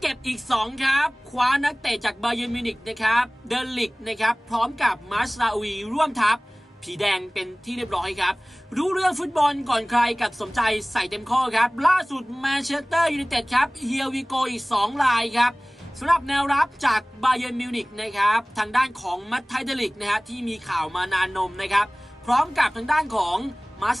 เก็บอีก 2 ครับ คว้านักเตะจากบาเยิร์นมิวนิกนะครับ เดลลิกนะครับ พร้อมกับมาสลาวีร่วมทัพ ผีแดงเป็นที่เรียบร้อยครับ รู้เรื่องฟุตบอลก่อนใครกับสมใจใส่เต็มข้อครับ ล่าสุดแมนเชสเตอร์ยูไนเต็ดครับเฮียวีโกอีก 2 ลายครับสำหรับแนวรับจากบาเยิร์นมิวนิกนะครับทางด้านของมัตไทเดลิกนะฮะที่มีข่าวมานานนมนะครับพร้อมกับทางด้านของมัส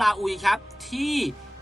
ลาอุยครับที่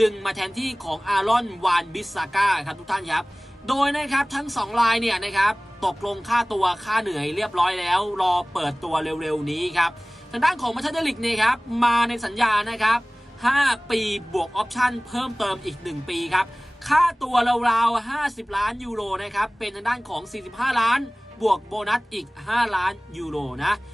ดึงมาแทนที่ของอารอนวานบิสซาก้าครับทุกท่านครับ โดยนะครับทั้ง2ลายเนี่ยนะครับตกลงค่าตัวค่าเหนื่อยเรียบร้อยแล้ว รอเปิดตัวเร็วๆนี้ครับทางด้านของมัทเดลิกเนี่ยครับมาในสัญญานะครับ 5 ปีบวกออปชั่นเพิ่มเติมอีก 1 ปีครับค่าตัวราวๆ50 ล้านยูโรนะครับเป็นทางด้านของ 45 ล้าน บวกโบนัสอีก 5 ล้านยูโรนะ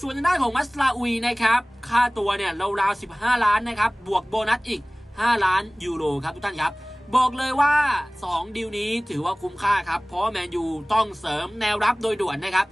ส่วนทางด้านของมัสลาอุยนะครับค่าตัวเนี่ยราวๆ15 ล้านนะครับบวกโบนัสอีก 5 ล้านยูโรครับทุกท่านครับ บอกเลยว่า 2ดีลนี้ถือว่าคุ้มค่าครับ เพราะแมนยูต้องเสริมแนวรับโดยด่วนนะครับ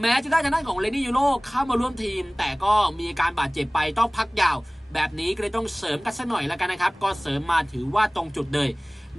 แม้จะได้ทางด้านของเลนี่ยูโรเข้ามาร่วมทีม แต่ก็มีอาการบาดเจ็บไปต้องพักยาว แบบนี้ก็เลยต้องเสริมกันสักหน่อยแล้วกันนะครับ ก็เสริมมาถือว่าตรงจุดเลย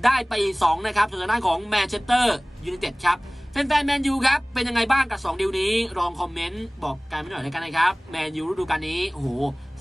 ได้ไปอีก2นะครับทางด้านของแมนเชสเตอร์ยูไนเต็ดครับแฟนๆแมนยูครับ เป็นยังไงบ้างกับ 2ดีลนี้ลองคอมเมนต์บอกกันไม่หน่อยแล้วกันนะครับแมนยูฤดูกาลนี้โอ้โห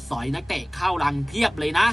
สอยนักเตะเข้ารังเพียบเลยนะ